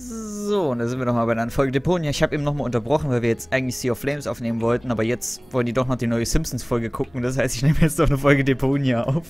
So, und da sind wir nochmal bei einer Folge Deponia. Ich habe eben nochmal unterbrochen, weil wir jetzt eigentlich Sea of Flames aufnehmen wollten, aber jetzt wollen die doch noch die neue Simpsons-Folge gucken. Das heißt, ich nehme jetzt doch eine Folge Deponia auf.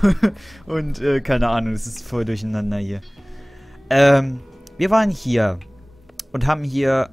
und, äh, keine Ahnung, es ist voll durcheinander hier. Ähm, wir waren hier und haben hier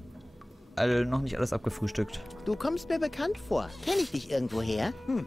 äh, noch nicht alles abgefrühstückt. Du kommst mir bekannt vor. Kenne ich dich irgendwoher? Hm.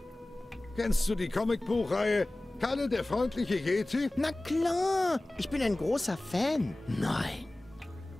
Kennst du die Comicbuchreihe Kalle der freundliche Yeti? Na klar, ich bin ein großer Fan. Nein,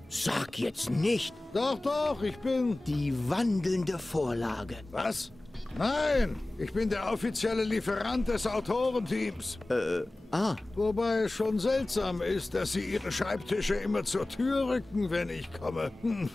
sag jetzt nicht. Doch, doch, ich bin... Die wandelnde Vorlage. Was? Nein, ich bin der offizielle Lieferant des Autorenteams. Äh, ah. Wobei es schon seltsam ist, dass sie ihre Schreibtische immer zur Tür rücken, wenn ich komme. Hm.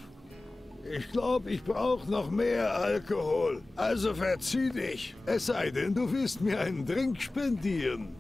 Ich glaube, ich brauche noch mehr Alkohol. Also verzieh dich. Es sei denn, du willst mir einen Drink spendieren.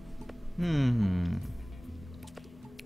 Hm.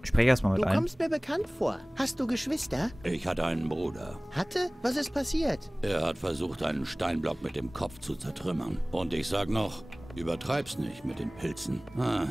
Spreche erstmal mit Du ein. kommst mir bekannt vor. Hast du Geschwister? Ich hatte einen Bruder. Hatte? Was ist passiert? Er hat versucht, einen Steinblock mit dem Kopf zu zertrümmern. Und ich sag noch, übertreib's nicht mit den Pilzen. Ah,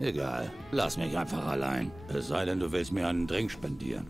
egal. Lass mich einfach allein. Es sei denn, du willst mir einen Drink spendieren.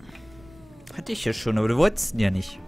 Hatte ich ja schon, aber du wolltest ihn ja nicht.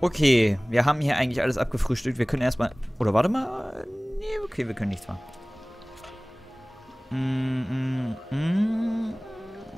Okay, wir haben hier eigentlich alles abgefrühstückt. Wir können erstmal... Oder warte mal. Nee, okay, wir können nichts machen. Mm, mm, mm.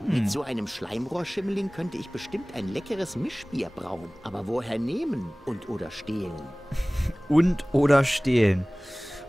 Mit so einem Schleimrohrschimmeling könnte ich bestimmt ein leckeres Mischbier brauen. Aber woher nehmen und oder stehlen? Und oder stehlen.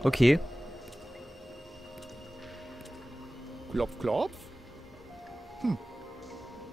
Okay. Klopf, klopf. Hm.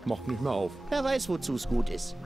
Macht nicht mehr auf. Wer weiß, wozu es gut ist.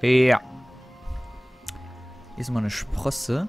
Ja. Hier ist mal eine Sprosse.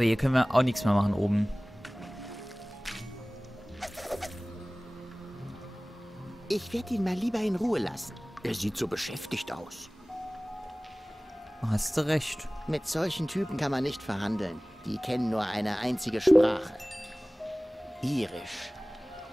Aber hier können wir auch nichts mehr machen oben. Ich werde ihn mal lieber in Ruhe lassen. Er sieht so beschäftigt aus. Hast du recht. Mit solchen Typen kann man nicht verhandeln. Die kennen nur eine einzige Sprache. Irisch.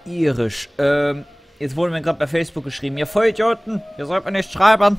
Irisch. Ähm, jetzt wurde mir gerade bei Facebook geschrieben, ihr Vollidioten, ihr sollt mir nicht schreiben.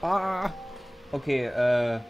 Ah. Okay, äh.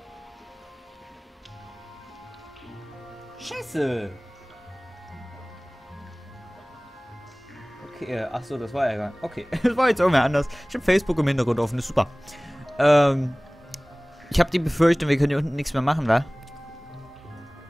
Scheiße. Okay, äh, ach so, das war ja gar nicht. Okay, das war jetzt irgendwie anders. Ich habe Facebook im Hintergrund offen, ist super. Ähm, ich habe die Befürchtung, wir können hier unten nichts mehr machen, wa?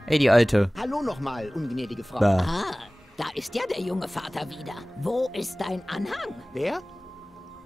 Hey, die Alte. Hallo nochmal, ungnädige Frau. Da. Ah, da ist ja der junge Vater wieder. Wo ist dein Anhang? Wer?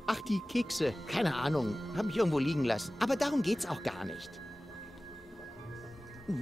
Ach, die Kekse. Keine Ahnung. Hab ich irgendwo liegen lassen. Aber darum geht's auch gar nicht.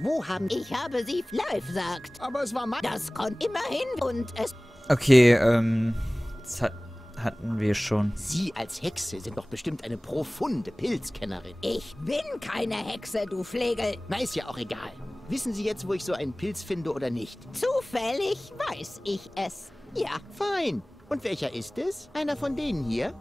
Wo haben... Ich habe sie live sagt. Aber es war mein... Das kommt immerhin und es... Okay, ähm, das hat, hatten wir schon. Sie als Hexe sind doch bestimmt eine profunde Pilzkennerin. Ich bin keine Hexe, du Flegel. Na, ist ja auch egal. Wissen Sie jetzt, wo ich so einen Pilz finde oder nicht? Zufällig weiß ich es. Ja, Fein. Und welcher ist es? Einer von denen hier?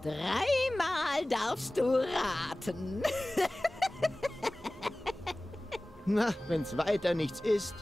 dreimal darfst du raten. Na, wenn's weiter nichts ist.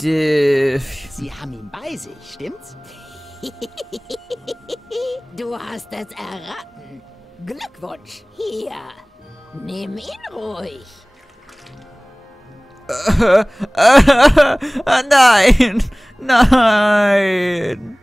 Die, Sie haben ihn bei sich, stimmt's? Du hast es erraten. Glückwunsch. Hier, nimm ihn ruhig. Nein! Nein!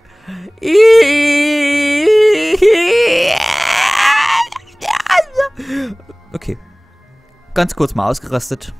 Okay. Ganz kurz mal ausgerastet.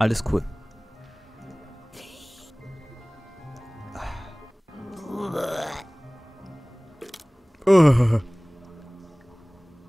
Alles cool.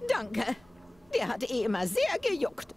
Danke. Der hat eh immer sehr gejuckt.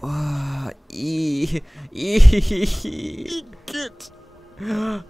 Ah, i, i, Igitt.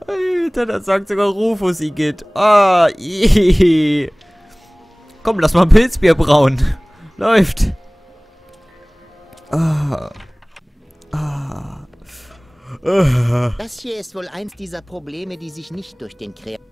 Alter, das sagt sogar Rufus Igitt. Ah, i. Komm, lass mal ein Pilzbier brauen. Läuft. Ah. Ah. Ah. Das hier ist wohl eins dieser Probleme, die sich nicht durch den Kreativ...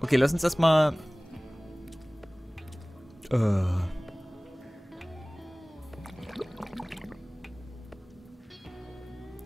Okay, lass uns erstmal. Äh.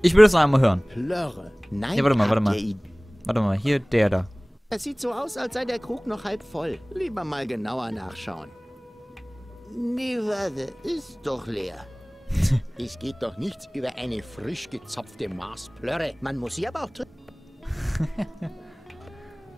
Ich will das noch einmal hören. Plörre. Nein, Ja, warte mal, warte mal. Warte mal, hier der da. Es sieht so aus, als sei der Krug noch halb voll. Lieber mal genauer nachschauen. Nee, warte, ist doch leer. es geht doch nichts über eine frisch gezapfte Maßplörre. Man muss sie aber auch trinken.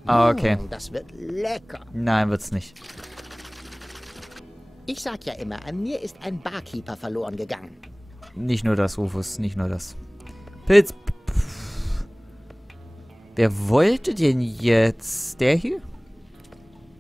Ah, okay. Mm, das wird lecker. Nein, wird's nicht. Ich sag ja immer, an mir ist ein Barkeeper verloren gegangen. Nicht nur das, Rufus, nicht nur das. Pilz. Pff. Wer wollte denn jetzt? Der hier?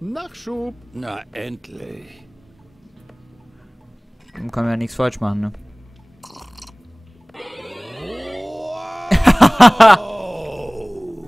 Nachschub. Na, endlich. Dann kann man ja nichts falsch machen, ne? Oh,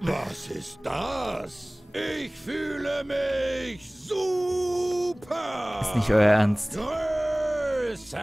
was ist das? Ich fühle mich super. Ist nicht euer Ernst. Größer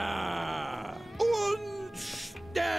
und stärker.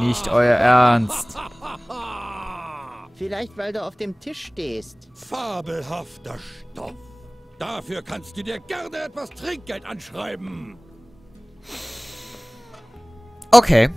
Nicht euer Ernst. Vielleicht, weil du auf dem Tisch stehst. Fabelhafter Stoff. Dafür kannst du dir gerne etwas Trinkgeld anschreiben. Okay.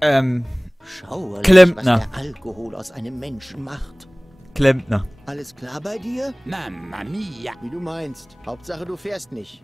Ähm, Schauerlich, Klempner. was der Alkohol aus einem Menschen macht. Klempner. Alles klar bei dir? Mamma mia. Wie du meinst. Hauptsache, du fährst nicht.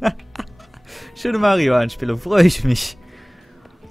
Schöne Mario-Anspielung, freue ich mich.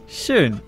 Schön.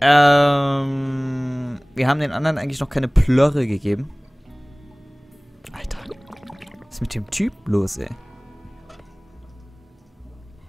Ähm, wir haben den anderen eigentlich noch keine Plörre gegeben. Alter. Was ist mit dem Typ los, ey?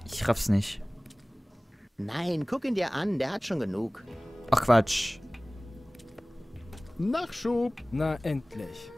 Ich raff's nicht. Nein, guck ihn dir an, der hat schon genug. Ach Quatsch. Nachschub. Na, endlich.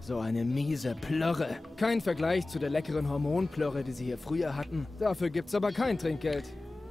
So eine miese Plörre. Kein Vergleich zu der leckeren Hormonplörre, die sie hier früher hatten. Dafür gibt's aber kein Trinkgeld.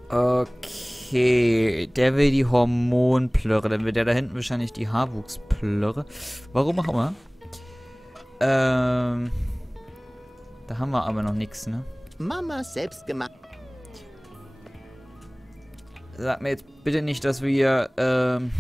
Okay, der will die Hormonplörre. Dann will der da hinten wahrscheinlich die Haarwuchsplörre. Warum auch immer. Ähm, da haben wir aber noch nichts, ne? Mamas selbst gemacht. Sag mir jetzt bitte nicht, dass wir ähm,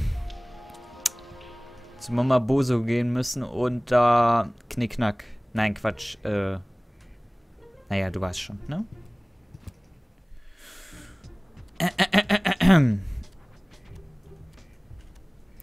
zu Mama Boso gehen müssen und da Knickknack. Nein, Quatsch. Äh, naja, du weißt schon, ne?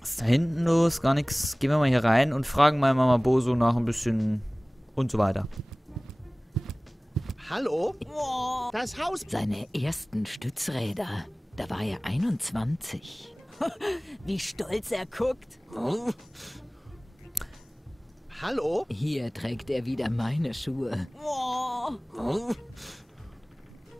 Was ist da hinten los? Gar nichts. Gehen wir mal hier rein und fragen mal Mama Boso nach ein bisschen und so weiter. Hallo? Das Haus. Seine ersten Stützräder. Da war er 21. Wie stolz er guckt. Hallo? Hier trägt er wieder meine Schuhe.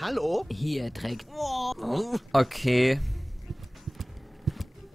Hallo? Hier trägt... Okay.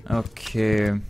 Okay.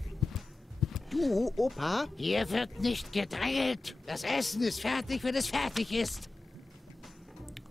Du, Opa? Hier wird nicht gedrängelt. Das Essen ist fertig, wenn es fertig ist.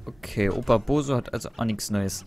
Okay, Opa Boso hat also auch nichts Neues.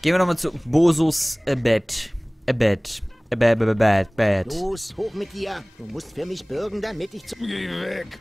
Gehen wir nochmal zu Bosos äh, Bett. Äh, Bett. Äh, Bett, Bett, Bett, Bett. Los, hoch mit dir. Du musst für mich bürgen, damit ich zu... Geh weg.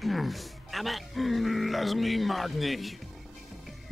Aber Lass mich mag nicht.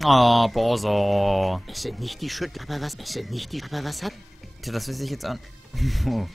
Oh, Boso. es sind nicht die Schütt... Aber was... Es sind nicht die... Aber was hat... Tja, das weiß ich jetzt an.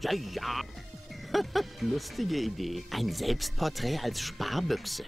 Ja, ja. Lustige Idee. Ein Selbstporträt als Sparbüchse.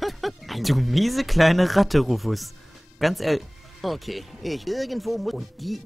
Ein... Du miese kleine Ratte, Rufus. Ganz ehrlich. Okay, ich irgendwo muss... Und die...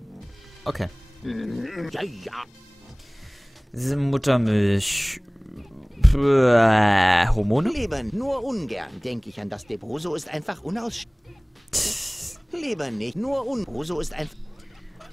Okay. Ja, ja. Diese Muttermilch. Bäh, Hormone? Leber nur ungern, denke ich an das Deboso ist einfach unaus... Leber nicht, nur un... Boso ist einfach...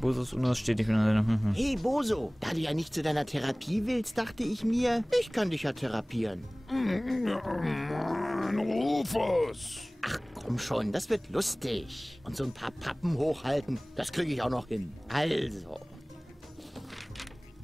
Boso ist unausstehlich. Hm, Hey Boso, da du ja nicht zu deiner Therapie willst, dachte ich mir, ich kann dich ja therapieren. Mann, Rufus. Ach komm schon, das wird lustig. Und so ein paar Pappen hochhalten, das kriege ich auch noch hin. Also.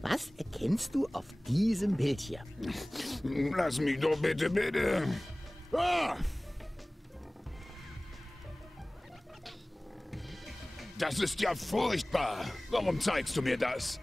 Was erkennst du auf diesem Bild hier? Lass mich doch bitte, bitte. Ah! Das ist ja furchtbar. Warum zeigst du mir das?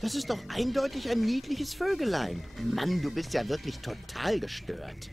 Das ist doch eindeutig ein niedliches Vögelein. Mann, du bist ja wirklich total gestört.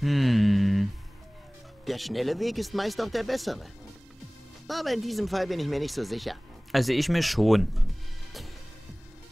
Hm. Der schnelle Weg ist meist auch der bessere. Aber in diesem Fall bin ich mir nicht so sicher. Also ich mir schon.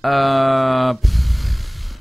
Äh. pff,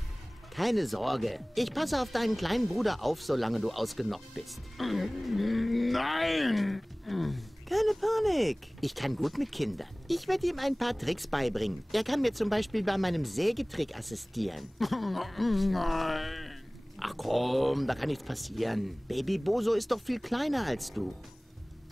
Keine Sorge, ich passe auf deinen kleinen Bruder auf, solange du ausgenockt bist. Nein! Keine Panik. Ich kann gut mit Kindern. Ich werde ihm ein paar Tricks beibringen. Er kann mir zum Beispiel bei meinem Sägetrick assistieren. Ach komm, da kann nichts passieren. Baby Boso ist doch viel kleiner als du.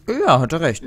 Ja, hat er recht.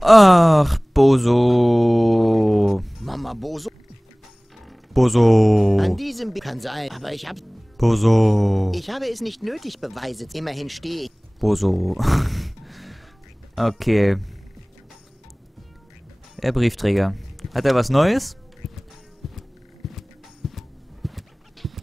Ach, Boso. Mama Boso. Boso. An diesem Be kann sein, aber ich habe Boso. ich habe es nicht nötig, Beweise. Immerhin stehe ich. Boso. okay. Der Briefträger. Hat er was Neues?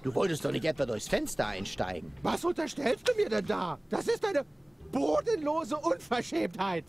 Du wolltest doch nicht etwa durchs Fenster einsteigen. Was unterstellst du mir denn da? Das ist eine bodenlose Unverschämtheit.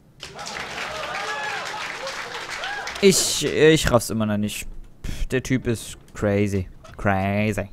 Ich, ich raff's immer noch nicht. Pff, Der Typ ist crazy. Crazy.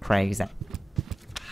Crazy.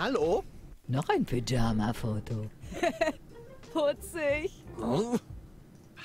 Hallo? Noch ein Pyjama-Foto. Putzig.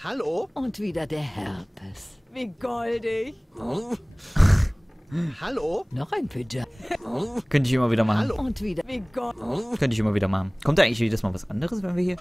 Hallo? Und wieder der Herpes. Wie goldig. Hallo? Noch ein Pyjama. Könnte ich immer wieder machen. Hallo? Und wieder. Könnte ich immer wieder machen. Kommt da eigentlich jedes Mal was anderes, wenn wir hier...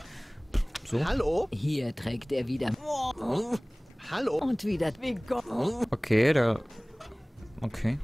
So? Hallo? Hier trägt er wieder. Hallo? Und wieder. Okay, da... Okay.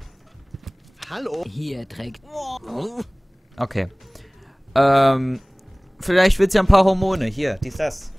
Hallo? Hier trägt. Okay. Ähm... Vielleicht wird's ja ein paar Hormone. Hier, dies, das.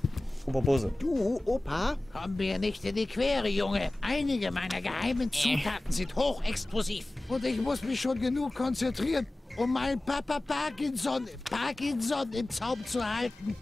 Oberbose. Du, Opa? Komm mir nicht in die Quere, Junge. Einige meiner geheimen Zutaten sind hochexplosiv. Und ich muss mich schon genug konzentrieren, um meinen Papa Parkinson, Parkinson im Zaum zu halten.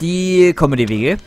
Die Comedy-Wege.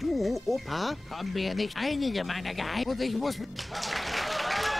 Du, Opa? Komm mir nicht einige meiner geheimen... Und ich muss...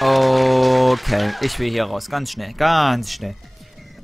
Okay, ich will hier raus. Ganz schnell, ganz schnell.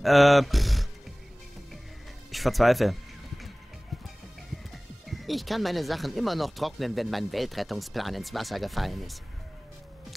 Äh, pff. Ich verzweifle. Ich kann meine Sachen immer noch trocknen, wenn mein Weltrettungsplan ins Wasser gefallen ist.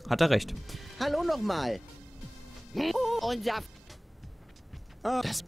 Hat er recht. Hallo nochmal. Unser... Das.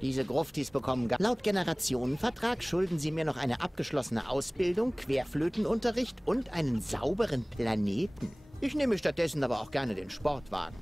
Diese Gruftis bekommen ga- laut Generationenvertrag schulden sie mir noch eine abgeschlossene Ausbildung, Querflötenunterricht und einen sauberen Planeten. Ich nehme stattdessen aber auch gerne den Sportwagen.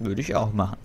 Würde ich auch machen.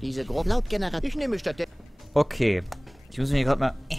Diese Gruppe laut Generation. Ich nehme stattdessen. Okay. Ich muss mich hier gerade mal äh,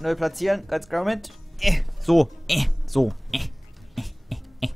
neu platzieren. Ganz klar mit. Äh, so. Äh, so. Äh, äh, äh,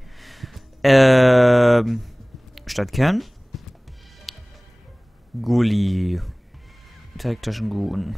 äh. Ähm. Stadtkern. Gulli. Teigtaschenguhen.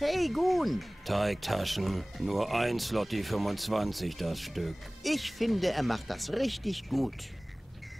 Hey Gun, Teigtaschen. Nur ein Slotty 25 das Stück. ich finde, er macht das richtig gut.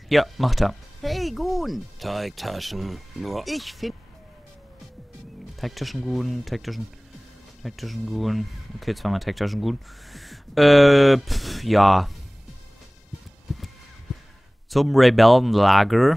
Ja, macht er. Hey Gun, Teigtaschen. Nur ich finde. Teigtaschenguhen, Teigtaschen. Teigtaschenguhen. Okay, zweimal Teigtaschenguhen. Äh, pf, ja. Zum Rebellenlager.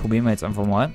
Probieren wir jetzt einfach mal.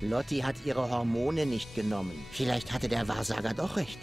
Lotti hat ihre Hormone nicht genommen. Vielleicht hatte der Wahrsager doch recht.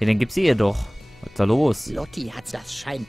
Ja, dann gib sie ihr doch. Was ist da los? Lotti hat das scheint.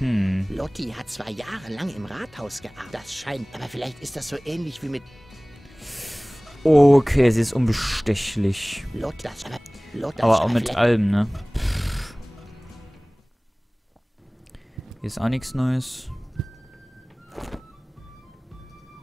Hm. Lotti hat zwar jahrelang im Rathaus gearbeitet. Das scheint. Aber vielleicht ist das so ähnlich wie mit Okay, sie ist unbestechlich. Lotti. Das aber. Aber das auch mit allem, ne? Hier ist auch nichts Neues.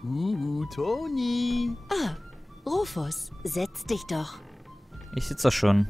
Uh, Toni. Rufus, setz dich doch. Ich sitze da schon.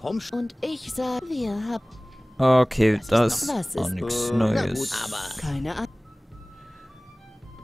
Komm schon. Und ich sag, wir haben Okay, das noch- ist auch ist- nichts na Neues. gut, aber. keine Ahnung.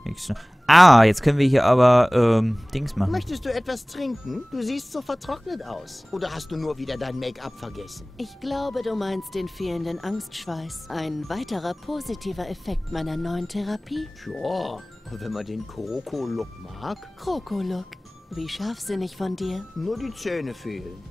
Nichts Neu- Ah, jetzt können wir hier aber ähm, Dings machen. Möchtest du etwas trinken? Du siehst so vertrocknet aus. Oder hast du nur wieder dein Make-up vergessen? Ich glaube, du meinst den fehlenden Angstschweiß. Ein weiterer positiver Effekt meiner neuen Therapie. Ja, wenn man den Kroko-Look mag. Krokoluk. Wie scharfsinnig von dir. Nur die Zähne fehlen.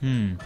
Hm.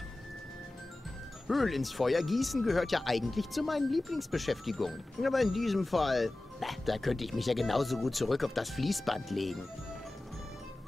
Öl ins Feuer gießen gehört ja eigentlich zu meinen Lieblingsbeschäftigungen. Aber in diesem Fall, na, da könnte ich mich ja genauso gut zurück auf das Fließband legen.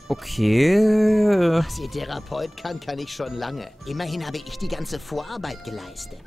Okay. Was ihr Therapeut kann, kann ich schon lange. Immerhin habe ich die ganze Vorarbeit geleistet.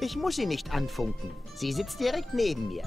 Ich muss sie nicht anfunken. Sie sitzt direkt neben mir.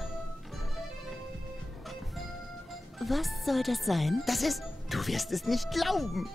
Was soll das sein? Das ist... Du wirst es nicht glauben.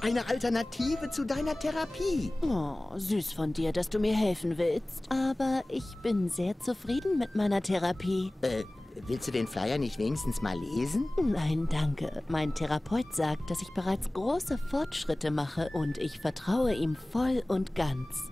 Eine Alternative zu deiner Therapie. Oh, süß von dir, dass du mir helfen willst. Aber ich bin sehr zufrieden mit meiner Therapie. Äh, willst du den Flyer nicht wenigstens mal lesen? Nein, danke. Mein Therapeut sagt, dass ich bereits große Fortschritte mache und ich vertraue ihm voll und ganz.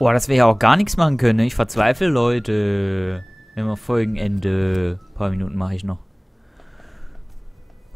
Oh, dass wir ja auch gar nichts machen können. ne? Ich verzweifle, Leute. Immer Folgenende. Ein paar Minuten mache ich noch.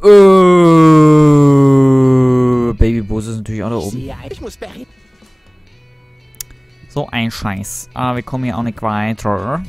Äh, Baby Bose ist natürlich auch da oben. Ich muss. So ein Scheiß. Aber wir kommen hier auch nicht weiter.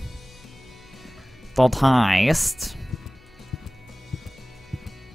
Das heißt...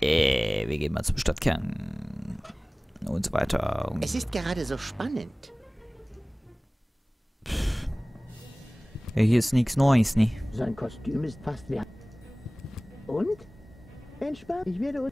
Äh, wir gehen mal zum Stadtkern. Und so weiter. Und Es ist gerade so spannend. Ja, hier ist nichts Neues, ne? Sein Kostüm ist fast wie... Und? Entspannt. Ich werde...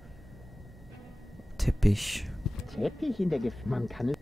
Teppich. Teppich in der Gef... Man kann es...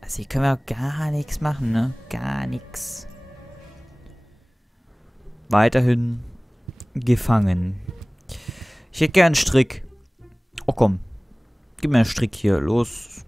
Also hier können wir auch gar nichts machen, ne? Gar nichts. Weiterhin gefangen. Ich hätte gern einen Strick. Oh komm. Gib mir einen Strick hier. Los.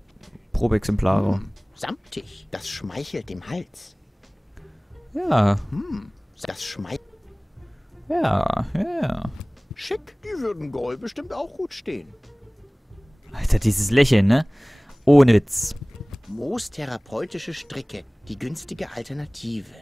Probeexemplare. Samtig. Das schmeichelt dem Hals. Ja. Das schmeichelt... Ja. Ja. Schick. Die würden Gold bestimmt auch gut stehen. Alter, dieses Lächeln, ne? Ohne Witz. Moos therapeutische Stricke. Die günstige Alternative.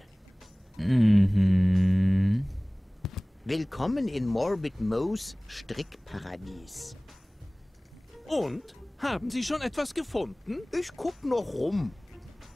Mhm. Willkommen in Morbid Moos Strickparadies. Und? Haben Sie schon etwas gefunden? Ich guck noch rum.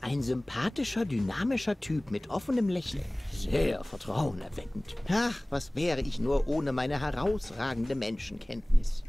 Ein sympathischer, dynamischer Typ mit offenem Lächeln. Sehr vertrauenerweckend. Ach, was wäre ich nur ohne meine herausragende Menschenkenntnis.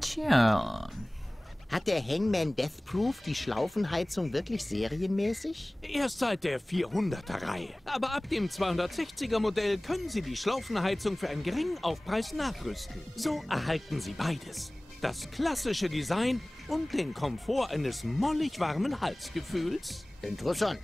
Tja. Hat der Hangman Deathproof die Schlaufenheizung wirklich serienmäßig? Erst seit der 400er Reihe. Aber ab dem 260er Modell können Sie die Schlaufenheizung für einen geringen Aufpreis nachrüsten. So erhalten Sie beides. Das klassische Design und den Komfort eines mollig warmen Halsgefühls. Interessant.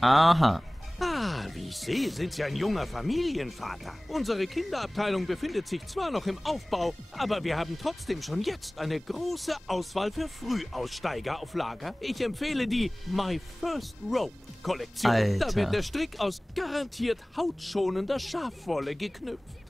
Aha. Ah, wie ich sehe, sind Sie ein junger Familienvater. Unsere Kinderabteilung befindet sich zwar noch im Aufbau, aber wir haben trotzdem schon jetzt eine große Auswahl für Frühaussteiger auf Lager. Ich empfehle die My First Rope Kollektion. Alter. Da wird der Strick aus garantiert hautschonender Schafwolle geknüpft.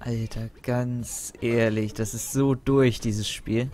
Alter, ganz ehrlich, das ist so durch, dieses Spiel.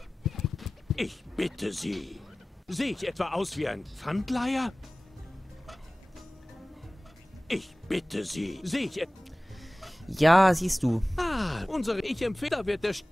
Ich bitte Sie. Sehe ich etwa aus wie ein Pfandleiher? Ich bitte Sie. Sehe ich etwa... Ja, siehst du. Ah, unsere Ich empfehle, wird der... St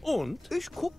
Und? Ich guck.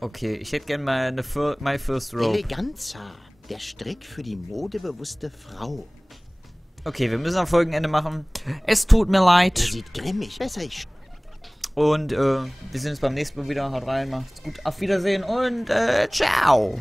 Okay, ich hätte gern mal eine Fir My First Rope. Eleganza. Der Strick für die modebewusste Frau. Okay, wir müssen am Folgenende machen. Es tut mir leid. sieht grimmig. Besser ich Und äh, wir sehen uns beim nächsten Mal wieder. Haut rein, macht's gut. Auf Wiedersehen und äh, ciao.